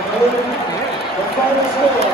The final score.